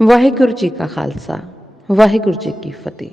ਵਾਹਿਗੁਰੂ ਜੀ ਕਾ ਖਾਲਸਾ, ਵਾਹਿਗੁਰੂ ਜੀ ਕੀ ਫਤਿਹ।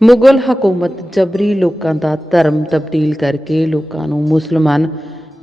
ਮੁਗਲ ਹਕੂਮਤ ਜਬਰੀ ਲੋਕਾਂ ਦਾ ਧਰਮ ਤਬਦੀਲ ਕਰਕੇ ਲੋਕਾਂ ਨੂੰ ਮੁਸਲਮਾਨ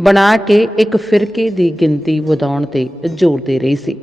ਬਣਾ ਕੇ ਇੱਕ ਫਿਰਕੇ ਦੀ ਗਿਣਤੀ ਵਧਾਉਣ ਤੇ ਜ਼ੋਰ ਦੇ ਰਹੀ ਸੀ।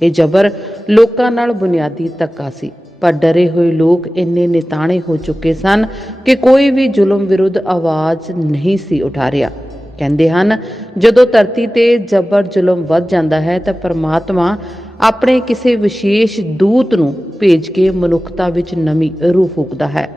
ਇਹ ਜ਼ਬਰ ਲੋਕਾਂ ਨਾਲ ਬੁਨਿਆਦੀ ਧੱਕਾ ਸੀ, ਪਰ ਡਰੇ ਹੋਏ ਲੋਕ ਇੰਨੇ ਨਿਤਾਣੇ ਹੋ ਚੁੱਕੇ ਸਨ ਕਿ ਕੋਈ ਵੀ ਜ਼ੁਲਮ ਵਿਰੁੱਧ ਆਵਾਜ਼ ਨਹੀਂ ਸੀ ਉਠਾ ਰਿਹਾ। ਕਹਿੰਦੇ ਹਨ, ਜਦੋਂ ਧਰਤੀ ਤੇ ਜ਼ਬਰ ਜ਼ੁਲਮ ਵੱਧ ਜਾਂਦਾ ਹੈ ਤਾਂ ਪਰਮਾਤਮਾ ਆਪਣੇ ਕਿਸੇ ਵਿਸ਼ੇਸ਼ ਦੂਤ ਨੂੰ ਭੇਜ ਕੇ ਮਨੁੱਖਤਾ ਵਿੱਚ ਨਵੀਂ ਰੂਹ ਫੂਕਦਾ ਹੈ।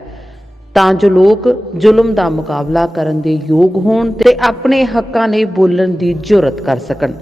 ਤਾਂ ਜੋ ਲੋਕ ਜ਼ੁਲਮ ਦਾ ਮੁਕਾਬਲਾ ਕਰਨ ਦੇ ਯੋਗ ਹੋਣ ਤੇ ਆਪਣੇ ਹੱਕਾਂ ਲਈ ਬੋਲਣ ਦੀ ਜੁਰਤ ਕਰ ਸਕਣ।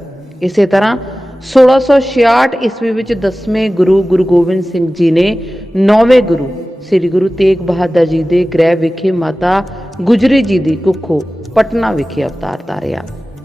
ਇਸੇ ਤਰ੍ਹਾਂ 1666 ਈਸਵੀ ਵਿੱਚ 10ਵੇਂ ਗੁਰੂ ਗੁਰੂ ਗੋਬਿੰਦ ਸਿੰਘ ਜੀ ਨੇ 9ਵੇਂ ਗੁਰੂ ਸ੍ਰੀ ਗੁਰੂ ਤੇਗ ਬਹਾਦਰ ਜੀ ਦੇ ਗ੍ਰਹਿ ਵਿਖੇ ਮਾਤਾ ਗੁਜਰੀ ਜੀ ਦੀ ਕੁੱਖੋਂ ਪਟਨਾ ਵਿਖੇ ਅਵਤਾਰ ਧਾਰਿਆ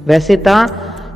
ਵੈਸੇ ਤਾਂ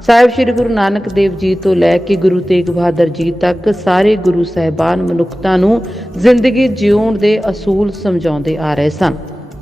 ਸਾਹਿਬ ਸ੍ਰੀ ਗੁਰੂ ਨਾਨਕ ਦੇਵ ਜੀ ਤੋਂ ਲੈ ਕੇ ਗੁਰੂ ਤੇਗ ਬਹਾਦਰ ਜੀ ਤੱਕ ਸਾਰੇ ਗੁਰੂ ਸਾਹਿਬਾਨ ਮਨੁੱਖਤਾ ਨੂੰ ਜ਼ਿੰਦਗੀ ਜਿਉਣ ਦੇ ਅਸੂਲ ਸਮਝਾਉਂਦੇ ਆ ਰਹੇ ਸਨ।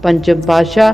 ਪੰਚਮ ਪਾਤਸ਼ਾਹ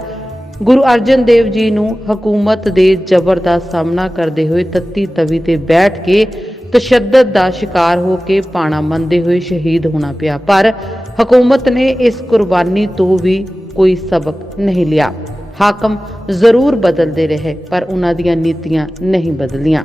ਗੁਰੂ ਅਰਜਨ ਦੇਵ ਜੀ ਨੂੰ ਹਕੂਮਤ ਦੇ ਜ਼ਬਰ ਦਾ ਸਾਹਮਣਾ ਕਰਦੇ ਹੋਏ ਤੱਤੀ ਤਵੀ ਤੇ ਬੈਠ ਕੇ ਤਸ਼ੱਦਦ ਦਾ ਸ਼ਿਕਾਰ ਹੋ ਕੇ ਪਾਣਾ ਮੰਨਦੇ ਹੋਏ ਸ਼ਹੀਦ ਹੋਣਾ ਪਿਆ। ਪਰ ਹਕੂਮਤ ਨੇ ਇਸ ਕੁਰਬਾਨੀ ਤੋਂ ਵੀ ਕੋਈ ਸਬਕ ਨਹੀਂ ਲਿਆ। ਹਾਕਮ ਜ਼ਰੂਰ ਬਦਲਦੇ ਰਹੇ, ਪਰ ਉਹਨਾਂ ਦੀਆਂ ਨੀਤੀਆਂ ਨਹੀਂ ਬਦਲੀਆਂ।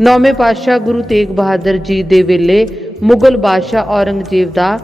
ਨੌਵੇਂ ਪਾਤਸ਼ਾਹ ਗੁਰੂ ਤੇਗ ਬਹਾਦਰ ਜੀ ਦੇ ਵੇਲੇ ਮੁਗਲ ਬਾਦਸ਼ਾਹ ਔਰੰਗਜ਼ੇਬ ਦਾ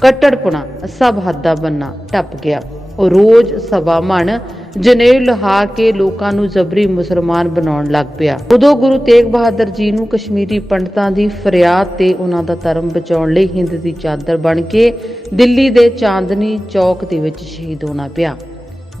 ਕੱਟੜਪੁਣਾ ਸਭ ਹੱਦਾਂ ਬੰਨਾ ਟੱਪ ਗਿਆ। ਉਹ ਰੋਜ਼ ਸਭਾ ਮਣ ਜਨੇਊ ਲਹਾ ਕੇ ਲੋਕਾਂ ਨੂੰ ਜ਼ਬਰੀ ਮੁਸਲਮਾਨ ਬਣਾਉਣ ਲੱਗ ਪਿਆ। ਉਦੋਂ ਗੁਰੂ ਤੇਗ ਬਹਾਦਰ ਜੀ ਨੂੰ ਕਸ਼ਮੀਰੀ ਪੰਡਤਾਂ ਦੀ ਫਰਿਆਦ ਤੇ ਉਹਨਾਂ ਦਾ ਧਰਮ ਬਚਾਉਣ ਲਈ ਹਿੰਦ ਦੀ ਚਾਦਰ ਬਣ ਕੇ ਦਿੱਲੀ ਦੇ ਚਾਂਦਨੀ ਚੌਕ ਦੇ ਵਿੱਚ ਸ਼ਹੀਦ ਹੋਣਾ ਪਿਆ।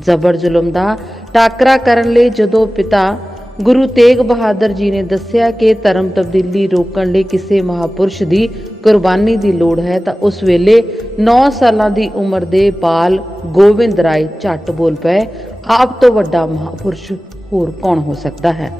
ਜ਼ਬਰ ਜ਼ੁਲਮ ਦਾ ਟਾਕਰਾ ਕਰਨ ਲਈ ਜਦੋਂ ਪਿਤਾ ਗੁਰੂ ਤੇਗ ਬਹਾਦਰ ਜੀ ਨੇ ਦੱਸਿਆ ਕਿ ਧਰਮ ਤਬਦੀਲੀ ਰੋਕਣ ਲਈ ਕਿਸੇ ਮਹਾਪੁਰਸ਼ ਦੀ ਕੁਰਬਾਨੀ ਦੀ ਲੋੜ ਹੈ, ਤਾਂ ਉਸ ਵੇਲੇ 9 ਸਾਲਾਂ ਦੀ ਉਮਰ ਦੇ ਬਾਲ ਗੋਬਿੰਦ ਰਾਏ ਝੱਟ ਬੋਲ ਪਏ, ਆਪ ਤੋਂ ਵੱਡਾ ਮਹਾਪੁਰਸ਼ ਹੋਰ ਕੌਣ ਹੋ ਸਕਦਾ ਹੈ?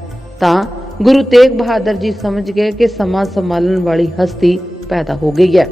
ਤਾਂ ਗੁਰੂ ਤੇਗ ਬਹਾਦਰ ਜੀ ਸਮਝ ਗਏ ਕਿ ਸਮਾਂ ਸੰਭਾਲਣ ਵਾਲੀ ਹਸਤੀ ਪੈਦਾ ਹੋ ਗਈ ਹੈ।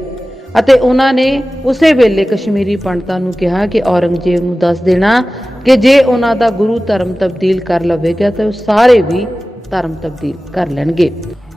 ਅਤੇ ਉਹਨਾਂ ਨੇ ਉਸੇ ਵੇਲੇ ਕਸ਼ਮੀਰੀ ਪੰਡਤਾਂ ਨੂੰ ਕਿਹਾ ਕਿ ਔਰੰਗਜ਼ੇਬ ਨੂੰ ਦੱਸ ਦੇਣਾ ਕਿ ਜੇ ਉਹਨਾਂ ਦਾ ਗੁਰੂ ਧਰਮ ਤਬਦੀਲ ਕਰ ਲਵੇਗਾ ਤਾਂ ਉਹ ਸਾਰੇ ਵੀ ਧਰਮ ਤਬਦੀਲ ਕਰ ਲੈਣਗੇ।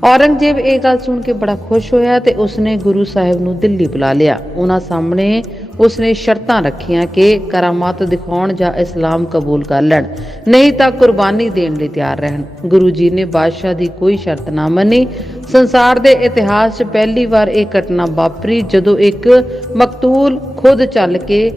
ਔਰੰਗਜ਼ੇਬ ਇਹ ਗੱਲ ਸੁਣ ਕੇ ਬੜਾ ਖੁਸ਼ ਹੋਇਆ ਤੇ ਉਸਨੇ ਗੁਰੂ ਸਾਹਿਬ ਨੂੰ ਦਿੱਲੀ ਬੁਲਾ ਲਿਆ। ਉਹਨਾਂ ਸਾਹਮਣੇ ਉਸਨੇ ਸ਼ਰਤਾਂ ਰੱਖੀਆਂ ਕਿ ਕਰਾਮਾਤ ਦਿਖਾਉਣ ਜਾਂ ਇਸਲਾਮ ਕਬੂਲ ਕਰ ਲੈਣ। ਨਹੀਂ ਤਾਂ ਕੁਰਬਾਨੀ ਦੇਣ ਲਈ ਤਿਆਰ ਰਹਿਣ। ਗੁਰੂ ਜੀ ਨੇ ਬਾਦਸ਼ਾਹ ਦੀ ਕੋਈ ਸ਼ਰਤ ਨਾ ਮੰਨੀ। ਸੰਸਾਰ ਦੇ ਇਤਿਹਾਸ 'ਚ ਪਹਿਲੀ ਵਾਰ ਇਹ ਘਟਨਾ ਵਾਪਰੀ ਜਦੋਂ ਇੱਕ ਮਕਤੂਲ ਖੁਦ ਚੱਲ ਕੇ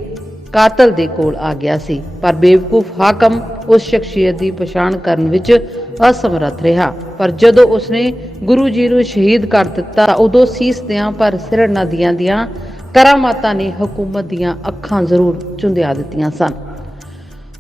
ਕਾਤਲ ਦੇ ਕੋਲ ਆ ਗਿਆ ਸੀ। ਪਰ ਬੇਵਕੂਫ ਹਾਕਮ ਉਸ ਸ਼ਖਸੀਅਤ ਦੀ ਪਛਾਣ ਕਰਨ ਵਿੱਚ ਅਸਮਰੱਥ ਰਿਹਾ। ਪਰ ਜਦੋਂ ਉਸਨੇ ਗੁਰੂ ਜੀ ਨੂੰ ਸ਼ਹੀਦ ਕਰ ਦਿੱਤਾ, ਉਦੋਂ ਸੀਸ ਦਿਆਂ ਪਰ ਸਿਰ ਨਦੀਆਂ ਦੀਆਂ ਕਰਾਮਾਤਾਂ ਨੇ ਹਕੂਮਤ ਦੀਆਂ ਅੱਖਾਂ ਜ਼ਰੂਰ ਚੁੰਦਿਆ ਦਿੱਤੀਆਂ ਸਨ।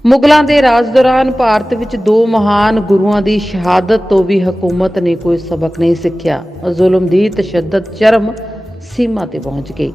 ਮੁਗਲਾਂ ਦੇ ਰਾਜ ਦੌਰਾਨ ਭਾਰਤ ਵਿੱਚ ਦੋ ਮਹਾਨ ਗੁਰੂਆਂ ਦੀ ਸ਼ਹਾਦਤ ਤੋਂ ਵੀ ਹਕੂਮਤ ਨੇ ਕੋਈ ਸਬਕ ਨਹੀਂ ਸਿੱਖਿਆ। ਜ਼ੁਲਮ ਦੀ ਤਸ਼ੱਦਦ ਚਰਮ ਸੀਮਾ ਤੇ ਪਹੁੰਚ ਗਈ।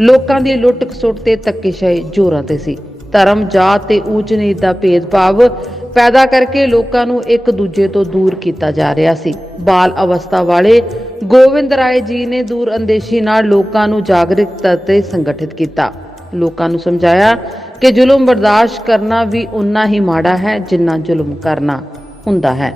ਲੋਕਾਂ ਦੀ ਲੁੱਟ ਖਸੁੱਟ ਤੇ ਧੱਕੇਸ਼ਾਹੀ ਜ਼ੋਰਾਂ ਤੇ ਸੀ। ਧਰਮ, ਜਾਤ ਤੇ ਊਚ ਨੀਚ ਦਾ ਭੇਦਭਾਵ ਪੈਦਾ ਕਰਕੇ ਲੋਕਾਂ ਨੂੰ ਇੱਕ ਦੂਜੇ ਤੋਂ ਦੂਰ ਕੀਤਾ ਜਾ ਰਿਹਾ ਸੀ। ਬਾਲ ਅਵਸਥਾ ਵਾਲੇ ਗੋਬਿੰਦ ਰਾਏ ਜੀ ਨੇ ਦੂਰ ਅੰਦੇਸ਼ੀ ਨਾਲ ਲੋਕਾਂ ਨੂੰ ਜਾਗਰਿਤ ਅਤੇ ਸੰਗਠਿਤ ਕੀਤਾ। ਲੋਕਾਂ ਨੂੰ ਸਮਝਾਇਆ ਕਿ ਜ਼ੁਲਮ ਬਰਦਾਸ਼ਤ ਕਰਨਾ ਵੀ ਉਨਾ ਹੀ ਮਾੜਾ ਹੈ ਜਿੰਨਾ ਜ਼ੁਲਮ ਕਰਨਾ ਹੁੰਦਾ ਹੈ।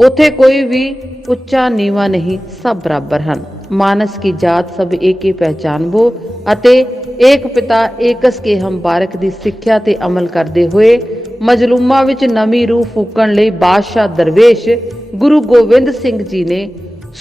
ਉਥੇ ਕੋਈ ਵੀ ਉੱਚਾ ਨੀਵਾ ਨਹੀਂ, ਸਭ ਬਰਾਬਰ ਹਨ। ਮਾਨਸ ਕੀ ਜਾਤ ਸਭ ਏਕੇ ਪਹਿਚਾਨਬੋ ਅਤੇ ਏਕ ਪਿਤਾ ਏਕਸ ਕੇ ਹਮ ਬਾਰਕ ਦੀ ਸਿੱਖਿਆ ਤੇ ਅਮਲ ਕਰਦੇ ਹੋਏ ਮਜਲੂਮਾਂ ਵਿੱਚ ਨਵੀਂ ਰੂਹ ਫੂਕਣ ਲਈ ਬਾਦਸ਼ਾਹ ਦਰਵੇਸ਼ ਗੁਰੂ ਗੋਬਿੰਦ ਸਿੰਘ ਜੀ ਨੇ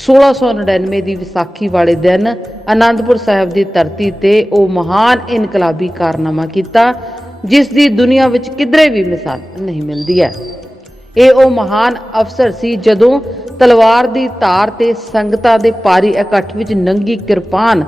1699 ਦੀ ਵਿਸਾਖੀ ਵਾਲੇ ਦਿਨ ਆਨੰਦਪੁਰ ਸਾਹਿਬ ਦੀ ਧਰਤੀ ਤੇ ਉਹ ਮਹਾਨ ਇਨਕਲਾਬੀ ਕਾਰਨਾਮਾ ਕੀਤਾ, ਜਿਸ ਦੀ ਦੁਨੀਆ ਵਿੱਚ ਕਿਧਰੇ ਵੀ ਮਿਸਾਲ ਨਹੀਂ ਮਿਲਦੀ ਹੈ। ਇਹ ਉਹ ਮਹਾਨ ਅਫਸਰ ਸੀ ਜਦੋਂ ਤਲਵਾਰ ਦੀ ਧਾਰ ਤੇ ਸੰਗਤਾਂ ਦੇ ਪਾਰੀ ਇਕੱਠ ਵਿੱਚ ਨੰਗੀ ਕਿਰਪਾਨ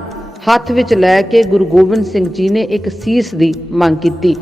ਹੱਥ ਵਿੱਚ ਲੈ ਕੇ ਗੁਰੂ ਗੋਬਿੰਦ ਸਿੰਘ ਜੀ ਨੇ ਇੱਕ ਸੀਸ ਦੀ ਮੰਗ ਕੀਤੀ।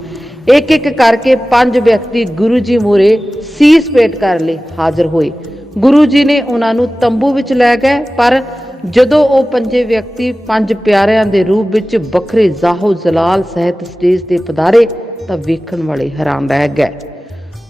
ਇੱਕ ਇੱਕ ਕਰਕੇ ਪੰਜ ਵਿਅਕਤੀ ਗੁਰੂ ਜੀ ਮੂਹਰੇ ਸੀਸ ਪੇਟ ਕਰਨ ਲਈ ਹਾਜ਼ਰ ਹੋਏ। ਗੁਰੂ ਜੀ ਨੇ ਉਹਨਾਂ ਨੂੰ ਤੰਬੂ ਵਿੱਚ ਲੈ ਗਏ, ਪਰ ਜਦੋਂ ਉਹ ਪੰਜੇ ਵਿਅਕਤੀ ਪੰਜ ਪਿਆਰਿਆਂ ਦੇ ਰੂਪ ਵਿੱਚ ਵੱਖਰੇ ਜ਼ਾਹੋ ਜਲਾਲ ਸਹਿਤ ਸਟੇਜ ਤੇ ਪਧਾਰੇ ਤਾਂ ਵੇਖਣ ਵਾਲੇ ਹੈਰਾਨ ਰਹਿ ਗਏ।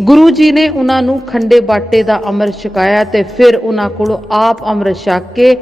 ਗੁਰੂ ਜੀ ਨੇ ਉਹਨਾਂ ਨੂੰ ਖੰਡੇ ਬਾਟੇ ਦਾ ਅੰਮ੍ਰਿਤ ਛਕਾਇਆ ਤੇ ਫਿਰ ਉਹਨਾਂ ਕੋਲੋਂ ਆਪ ਅੰਮ੍ਰਿਤ ਛਕ ਕੇ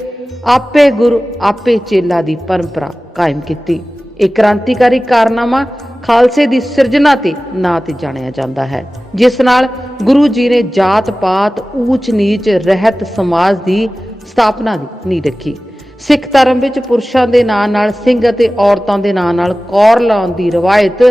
ਆਪੇ ਗੁਰੂ, ਆਪੇ ਚੇਲਾ ਦੀ ਪਰੰਪਰਾ ਕਾਇਮ ਕੀਤੀ। ਇਹ ਕ੍ਰਾਂਤੀਕਾਰੀ ਕਾਰਨਾਮਾ ਖਾਲਸੇ ਦੀ ਸਿਰਜਣਾ ਤੇ ਨਾਂ ਤੇ ਜਾਣਿਆ ਜਾਂਦਾ ਹੈ, ਜਿਸ ਨਾਲ ਗੁਰੂ ਜੀ ਨੇ ਜਾਤ ਪਾਤ, ਊਚ ਨੀਚ, ਰਹਿਤ ਸਮਾਜ ਦੀ ਸਥਾਪਨਾ ਦੀ ਨੀਂਹ ਰੱਖੀ। ਸਿੱਖ ਧਰਮ ਵਿੱਚ ਪੁਰਸ਼ਾਂ ਦੇ ਨਾਂ ਨਾਲ, ਸਿੰਘ ਅਤੇ ਔਰਤਾਂ ਦੇ ਨਾਂ ਨਾਲ ਕੌਰ ਲਾਉਣ ਦੀ ਰਵਾਇਤ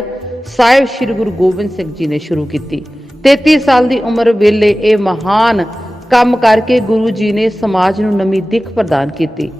ਸਾਹਿਬ ਸ੍ਰੀ ਗੁਰੂ ਗੋਬਿੰਦ ਸਿੰਘ ਜੀ ਨੇ ਸ਼ੁਰੂ ਕੀਤੀ। 33 ਸਾਲ ਦੀ ਉਮਰ ਵੇਲੇ ਇਹ ਮਹਾਨ ਕੰਮ ਕਰਕੇ ਗੁਰੂ ਜੀ ਨੇ ਸਮਾਜ ਨੂੰ ਨਵੀਂ ਦਿੱਖ ਪ੍ਰਦਾਨ ਕੀਤੀ।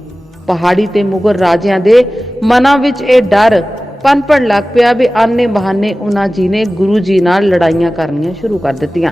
ਪਹਾੜੀ ਤੇ ਮੁਗਲ ਰਾਜਿਆਂ ਦੇ ਮਨਾਂ ਵਿੱਚ ਇਹ ਡਰ ਪਨਪਣ ਲੱਗ ਪਿਆ ਵੀ ਆਨੇ ਬਹਾਨੇ ਉਹਨਾਂ ਜੀ ਨੇ ਗੁਰੂ ਜੀ ਨਾਲ ਲੜਾਈਆਂ ਕਰਨੀਆਂ ਸ਼ੁਰੂ ਕਰ ਦਿੱਤੀਆਂ।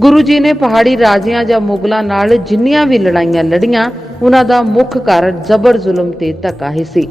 ਗੁਰੂ ਜੀ ਨੇ ਪਹਾੜੀ ਰਾਜਿਆਂ ਜਾਂ ਮੁਗਲਾਂ ਨਾਲ ਜਿੰਨੀਆਂ ਵੀ ਲੜਾਈਆਂ ਲੜੀਆਂ, ਉਹਨਾਂ ਦਾ ਮੁੱਖ ਕਾਰਨ ਜ਼ਬਰ ਜ਼ੁਲਮ ਤੇ ਧੱਕਾ ਹੀ ਸੀ।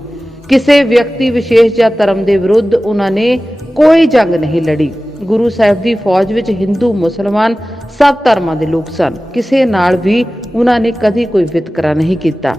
ਕਿਸੇ ਵਿਅਕਤੀ ਵਿਸ਼ੇਸ਼ ਜਾਂ ਧਰਮ ਦੇ ਵਿਰੁੱਧ ਉਹਨਾਂ ਨੇ ਕੋਈ ਜੰਗ ਨਹੀਂ ਲੜੀ। ਗੁਰੂ ਸਾਹਿਬ ਦੀ ਫੌਜ ਵਿੱਚ ਹਿੰਦੂ, ਮੁਸਲਮਾਨ ਸਭ ਧਰਮਾਂ ਦੇ ਲੋਕ ਸਨ। ਕਿਸੇ ਨਾਲ ਵੀ ਉਹਨਾਂ ਨੇ ਕਦੀ ਕੋਈ ਵਿਤਕਰਾ ਨਹੀਂ ਕੀਤਾ।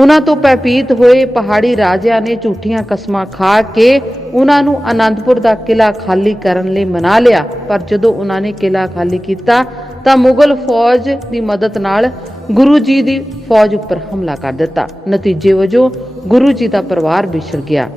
ਉਹਨਾਂ ਤੋਂ ਪੈਪੀਤ ਹੋਏ ਪਹਾੜੀ ਰਾਜਿਆਂ ਨੇ ਝੂਠੀਆਂ ਕਸਮਾਂ ਖਾ ਕੇ ਉਹਨਾਂ ਨੂੰ ਆਨੰਦਪੁਰ ਦਾ ਕਿਲਾ ਖਾਲੀ ਕਰਨ ਲਈ ਮਨਾ ਲਿਆ। ਪਰ ਜਦੋਂ ਉਹਨਾਂ ਨੇ ਕਿਲਾ ਖਾਲੀ ਕੀਤਾ, ਤਾਂ ਮੁਗਲ ਫੌਜ ਦੀ ਮਦਦ ਨਾਲ ਗੁਰੂ ਜੀ ਦੀ ਫੌਜ ਉੱਪਰ ਹਮਲਾ ਕਰ ਦਿੱਤਾ। ਨਤੀਜੇ ਵਜੋਂ ਗੁਰੂ ਜੀ ਦਾ ਪਰਿਵਾਰ ਵਿਛੜ ਗਿਆ।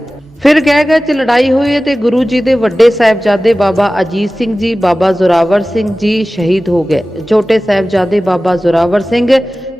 ਫਿਰ ਗਏ ਗਏ ਚ ਲੜਾਈ ਹੋਈ ਤੇ ਗੁਰੂ ਜੀ ਦੇ ਵੱਡੇ ਸਾਹਿਬਜ਼ਾਦੇ ਬਾਬਾ ਅਜੀਤ ਸਿੰਘ ਜੀ, ਬਾਬਾ ਜ਼ੋਰਾਵਰ ਸਿੰਘ ਜੀ ਸ਼ਹੀਦ ਹੋ ਗਏ। ਛੋਟੇ ਸਾਹਿਬਜ਼ਾਦੇ ਬਾਬਾ ਜ਼ੋਰਾਵਰ ਸਿੰਘ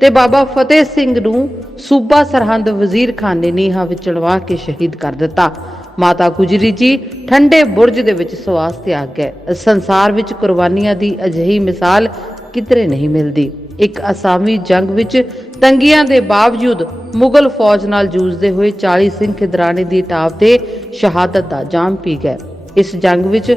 ਤੇ ਬਾਬਾ ਫਤਿਹ ਸਿੰਘ ਨੂੰ ਸੂਬਾ ਸਰਹੰਦ ਵਜ਼ੀਰ ਖਾਨ ਨੇ ਨੀਹਾਂ ਵਿੱਚ ਚੜਵਾ ਕੇ ਸ਼ਹੀਦ ਕਰ ਦਿੱਤਾ। ਮਾਤਾ ਗੁਜਰੀ ਜੀ ਠੰਡੇ ਬੁਰਜ ਦੇ ਵਿੱਚ ਸਵਾਸ ਤਿਆਗ ਗਏ। ਸੰਸਾਰ ਵਿੱਚ ਕੁਰਬਾਨੀਆਂ ਦੀ ਅਜਿਹੀ ਮਿਸਾਲ ਕਿਧਰੇ ਨਹੀਂ ਮਿਲਦੀ। ਇੱਕ ਅਸਾਮੀ ਜੰਗ ਵਿੱਚ ਤੰਗੀਆਂ ਦੇ ਬਾਵਜੂਦ ਮੁਗਲ ਫੌਜ ਨਾਲ ਜੂਝਦੇ ਹੋਏ 40 ਸਿੰਘ ਖਿਦਰਾਣੇ ਦੀ ਟਾਪ ਤੇ ਸ਼ਹਾਦਤ ਦਾ ਜਾਮ ਪੀ ਗਏ। ਇਸ ਜੰਗ ਵਿੱਚ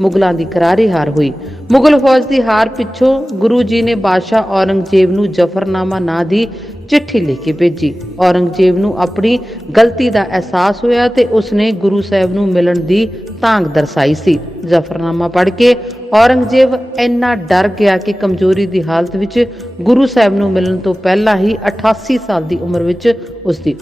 ਮੁਗਲਾਂ ਦੀ ਕਰਾਰੀ ਹਾਰ ਹੋਈ। ਮੁਗਲ ਫੌਜ ਦੀ ਹਾਰ ਪਿੱਛੋਂ ਗੁਰੂ ਜੀ ਨੇ ਬਾਦਸ਼ਾਹ ਔਰੰਗਜ਼ੇਬ ਨੂੰ ਜਫਰਨਾਮਾ ਨਾਂ ਦੀ ਚਿੱਠੀ ਲਿਖ ਕੇ ਭੇਜੀ। ਔਰੰਗਜ਼ੇਬ ਨੂੰ ਆਪਣੀ ਗਲਤੀ ਦਾ ਅਹਿਸਾਸ ਹੋਇਆ ਤੇ ਉਸਨੇ ਗੁਰੂ ਸਾਹਿਬ ਨੂੰ ਮਿਲਣ ਦੀ ਤਾਂਗ ਦਰਸਾਈ ਸੀ। ਜ਼ਫਰਨਾਮਾ ਪੜ੍ਹ ਕੇ ਔਰੰਗਜ਼ੇਬ ਇੰਨਾ ਡਰ ਗਿਆ ਕਿ ਕਮਜ਼ੋਰੀ ਦੀ ਹਾਲਤ ਵਿੱਚ ਗੁਰੂ ਸਾਹਿਬ ਨੂੰ ਮਿਲਣ ਤੋਂ ਪਹਿਲਾਂ ਹੀ 88 ਸਾਲ ਦੀ ਉਮਰ ਵਿੱਚ ਉਸ ਦੀ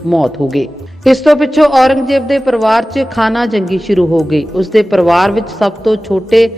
ਮੌਤ ਹੋ ਗਈ। ਇਸ ਤੋਂ ਪਿੱਛੋਂ ਔਰੰਗਜ਼ੇਬ ਦੇ ਪਰਿਵਾਰ 'ਚ ਖਾਨਾ ਜੰਗੀ ਸ਼ੁਰੂ ਹੋ ਗਈ। ਉਸ ਦੇ ਪਰਿਵਾਰ ਵਿੱਚ ਸਭ ਤੋਂ ਛੋਟੇ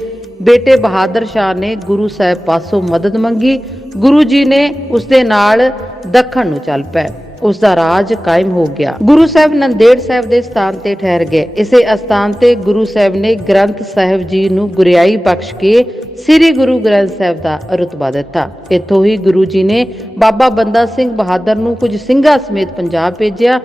ਬੇਟੇ ਬਹਾਦਰ ਸ਼ਾਹ ਨੇ ਗੁਰੂ ਸਾਹਿਬ ਪਾਸੋਂ ਮਦਦ ਮੰਗੀ। ਗੁਰੂ ਜੀ ਨੇ ਉਸ ਦੇ ਨਾਲ ਦੱਖਣ ਨੂੰ ਚੱਲ ਪਏ। ਉਸ ਦਾ ਰਾਜ ਕਾਇਮ ਹੋ ਗਿਆ। ਗੁਰੂ ਸਾਹਿਬ ਨੰਦੇੜ ਸਾਹਿਬ ਦੇ ਸਥਾਨ ਤੇ ਠਹਿਰ ਗਏ। ਇਸੇ ਅਸਥਾਨ ਤੇ ਗੁਰੂ ਸਾਹਿਬ ਨੇ ਗ੍ਰੰਥ ਸਾਹਿਬ ਜੀ ਨੂੰ ਗੁਰਿਆਈ ਬਖਸ਼ ਕੇ ਸ੍ਰੀ ਗੁਰੂ ਗ੍ਰੰਥ ਸਾਹਿਬ ਦਾ ਰਤਬਾ ਦਿੱਤਾ। ਇੱਥੋਂ ਹੀ ਗੁਰੂ ਜੀ ਨੇ ਬਾਬਾ ਬੰਦਾ ਸਿੰਘ ਬਹਾਦਰ ਨੂੰ ਕੁਝ ਸਿੰਘਾਂ ਸਮੇਤ ਪੰਜਾਬ ਭੇਜਿਆ।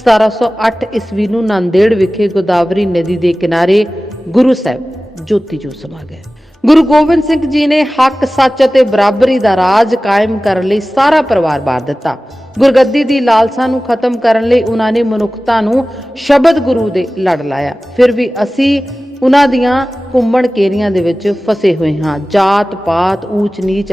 1708 ਈਸਵੀ ਨੂੰ ਨੰਦੇੜ ਵਿਖੇ ਗੋਦਾਵਰੀ ਨਦੀ ਦੇ ਕਿਨਾਰੇ ਗੁਰੂ ਸਾਹਿਬ ਜੋਤੀ ਜੋਤ ਸਮਾ ਗਏ। ਗੁਰੂ ਗੋਬਿੰਦ ਸਿੰਘ ਜੀ ਨੇ ਹੱਕ, ਸੱਚ ਅਤੇ ਬਰਾਬਰੀ ਦਾ ਰਾਜ ਕਾਇਮ ਕਰਨ ਲਈ ਸਾਰਾ ਪਰਿਵਾਰ ਬਾਰ ਦਿੱਤਾ। ਗੁਰਗੱਦੀ ਦੀ ਲਾਲਸਾ ਨੂੰ ਖਤਮ ਕਰਨ ਲਈ ਉਹਨਾਂ ਨੇ ਮਨੁੱਖਤਾ ਨੂੰ ਸ਼ਬਦ ਗੁਰੂ ਦੇ ਲੜ ਲਾਇਆ। ਫਿਰ ਵੀ ਅਸੀਂ ਉਹਨਾਂ ਦੀਆਂ ਘੁੰਮਣ ਕੇਰੀਆਂ ਦੇ ਵਿੱਚ ਫਸੇ ਹੋਏ ਹਾਂ। ਜਾਤ, ਪਾਤ, ਊਚ, ਨੀਚ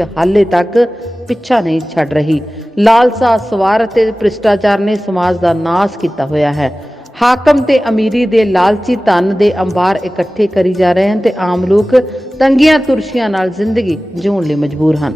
ਹਾਲੇ ਤੱਕ ਪਿੱਛਾ ਨਹੀਂ ਛੱਡ ਰਹੀ। ਲਾਲਸਾ, ਸਵਾਰਥ ਤੇ ਭ੍ਰਿਸ਼ਟਾਚਾਰ ਨੇ ਸਮਾਜ ਦਾ ਨਾਸ ਕੀਤਾ ਹੋਇਆ ਹੈ। ਹਾਕਮ ਤੇ ਅਮੀਰੀ ਦੇ ਲਾਲਚੀ ਧਨ ਦੇ ਅੰਬਾਰ ਇਕੱਠੇ ਕਰੀ ਜਾ ਰਹੇ ਹਨ ਤੇ ਆਮ ਲੋਕ ਤੰਗੀਆਂ ਤੁਰਸ਼ੀਆਂ ਨਾਲ ਜ਼ਿੰਦਗੀ ਜਿਉਣ ਲਈ ਮਜਬੂਰ ਹਨ।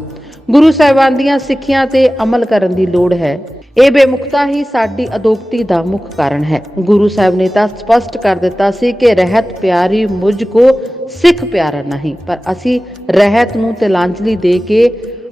ਗੁਰੂ ਸਾਹਿਬਾਨ ਦੀਆਂ ਸਿੱਖਿਆਂ ਤੇ ਅਮਲ ਕਰਨ ਦੀ ਲੋੜ ਹੈ। ਇਹ ਬੇਮੁਖਤਾ ਹੀ ਸਾਡੀ ਅਦੋਗਤੀ ਦਾ ਮੁੱਖ ਕਾਰਨ ਹੈ। ਗੁਰੂ ਸਾਹਿਬ ਨੇ ਤਾਂ ਸਪਸ਼ਟ ਕਰ ਦਿੱਤਾ ਸੀ ਕਿ ਰਹਿਤ ਪਿਆਰੀ ਮੁਝ ਕੋ ਸਿੱਖ ਪਿਆਰਾ ਨਹੀਂ, ਪਰ ਅਸੀਂ ਰਹਿਤ ਨੂੰ ਤਿਲਾਂਜਲੀ ਦੇ ਕੇ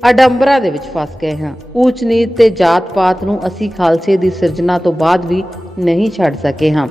ਅਡੰਬਰਾਂ ਦੇ ਵਿੱਚ ਫਸ ਗਏ ਹਾਂ। ਊਚ ਨੀਚ ਤੇ ਜਾਤ ਪਾਤ ਨੂੰ ਅਸੀਂ ਖਾਲਸੇ ਦੀ ਸਿਰਜਣਾ ਤੋਂ ਬਾਅਦ ਵੀ ਨਹੀਂ ਛੱਡ ਸਕੇ, ਹਾਂ।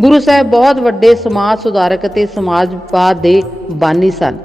ਗੁਰੂ ਸਾਹਿਬ ਬਹੁਤ ਵੱਡੇ ਸਮਾਜ ਸੁਧਾਰਕ ਅਤੇ ਸਮਾਜਵਾਦ ਦੇ ਬਾਨੀ ਸਨ।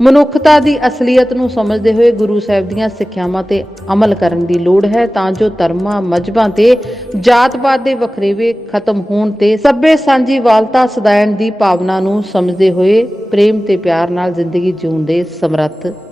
ਮਨੁੱਖਤਾ ਦੀ ਅਸਲੀਅਤ ਨੂੰ ਸਮਝਦੇ ਹੋਏ ਗੁਰੂ ਸਾਹਿਬ ਦੀਆਂ ਸਿੱਖਿਆਵਾਂ ਤੇ ਅਮਲ ਕਰਨ ਦੀ ਲੋੜ ਹੈ, ਤਾਂ ਜੋ ਧਰਮਾਂ ਮਜਬਾਂ ਤੇ ਜਾਤ-ਪਾਤ ਦੇ ਵਖਰੇਵੇ ਖਤਮ ਹੋਣ ਤੇ ਸਭੇ ਸਾਂਝੀ ਵਾਲਤਾ ਸਦਾਇਣ ਦੀ ਭਾਵਨਾ ਨੂੰ ਸਮਝਦੇ ਹੋਏ ਪ੍ਰੇਮ ਤੇ ਪਿਆਰ ਨਾਲ ਜ਼ਿੰਦਗੀ ਜਿਉਣ ਦੇ ਸਮਰੱਥ